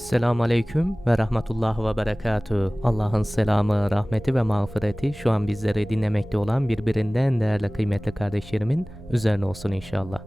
Esselamu Aleyküm ve Rahmetullah ve Berekatü. Allah'ın selamı, rahmeti ve mağfireti şu an bizleri dinlemekte olan birbirinden değerli kıymetli kardeşlerimin üzerine olsun inşallah.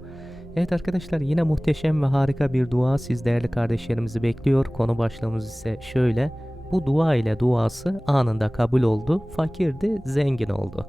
Evet arkadaşlar yine muhteşem ve harika bir dua siz değerli kardeşlerimizi bekliyor. Konu başlığımız ise şöyle. Bu dua ile duası anında kabul oldu. Fakirdi, zengin oldu.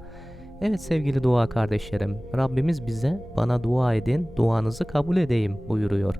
Evet sevgili dua kardeşlerim, Rabbimiz bize bana dua edin, duanızı kabul edeyim buyuruyor.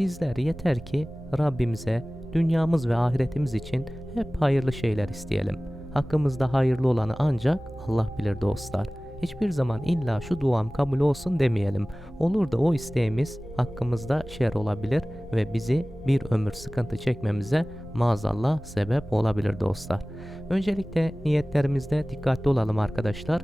Bizler yeter ki Rabbimize dünyamız ve ahiretimiz için hep hayırlı şeyler isteyelim. Hakkımızda hayırlı olanı ancak Allah bilir dostlar. Hiçbir zaman illa şu duam kabul olsun demeyelim. Olur da o isteğimiz hakkımızda şer olabilir ve bizi bir ömür sıkıntı çekmemize maazallah sebep olabilir dostlar. Öncelikle niyetlerimizde dikkatli olalım arkadaşlar.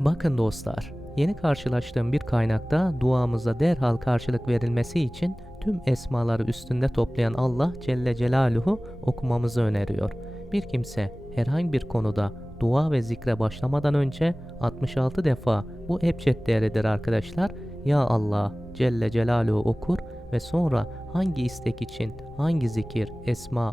Bakın dostlar, yeni karşılaştığım bir kaynakta duamıza derhal karşılık verilmesi için tüm esmaları üstünde toplayan Allah Celle Celaluhu okumamızı öneriyor. Bir kimse herhangi bir konuda dua ve zikre başlamadan önce 66 defa bu ebced değeridir arkadaşlar. Ya Allah Celle Celaluhu okur ve sonra hangi istek için hangi zikir, esma,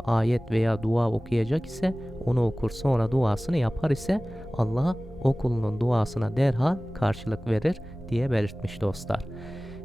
ayet veya dua okuyacak ise onu okur sonra duasını yapar ise Allah o kulunun duasına derhal karşılık verir diye belirtmiş dostlar.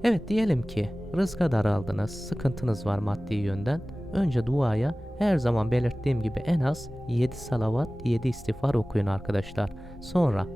Evet diyelim ki rızka daraldınız, sıkıntınız var maddi yönden. Önce duaya her zaman belirttiğim gibi en az 7 salavat, 7 istiğfar okuyun arkadaşlar. Sonra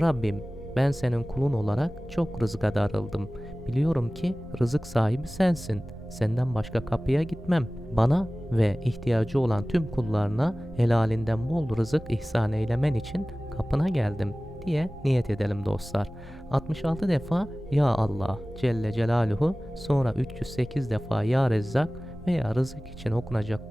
Rabbim ben senin kulun olarak çok rızka darıldım. Biliyorum ki rızık sahibi sensin. Senden başka kapıya gitmem. Bana ve ihtiyacı olan tüm kullarına helalinden bol rızık ihsan eylemen için kapına geldim diye niyet edelim dostlar. 66 defa Ya Allah Celle Celaluhu sonra 308 defa Ya Rezzak veya rızık için okunacak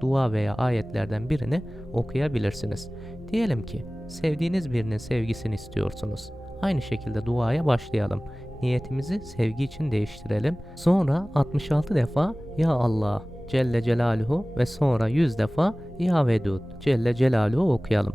dua veya ayetlerden birini okuyabilirsiniz. Diyelim ki sevdiğiniz birinin sevgisini istiyorsunuz. Aynı şekilde duaya başlayalım. Niyetimizi sevgi için değiştirelim. Sonra 66 defa Ya Allah Celle Celaluhu ve sonra 100 defa Ya Vedud Celle Celaluhu okuyalım.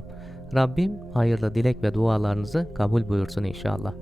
Rabbim hayırlı dilek ve dualarınızı kabul buyursun inşallah.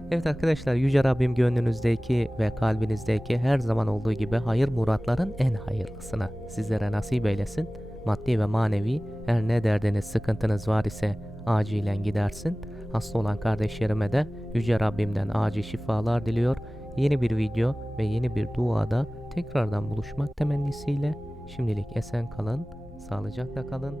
Evet arkadaşlar Yüce Rabbim gönlünüzdeki ve kalbinizdeki her zaman olduğu gibi hayır muratların en hayırlısını sizlere nasip eylesin. Maddi ve manevi her ne derdiniz sıkıntınız var ise acilen gidersin. Hasta olan kardeşlerime de Yüce Rabbimden acil şifalar diliyor. Yeni bir video ve yeni bir duada tekrardan buluşmak temennisiyle şimdilik esen kalın, sağlıcakla kalın,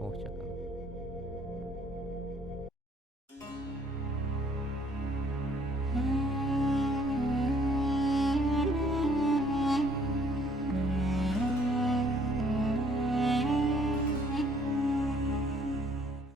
hoşça kalın.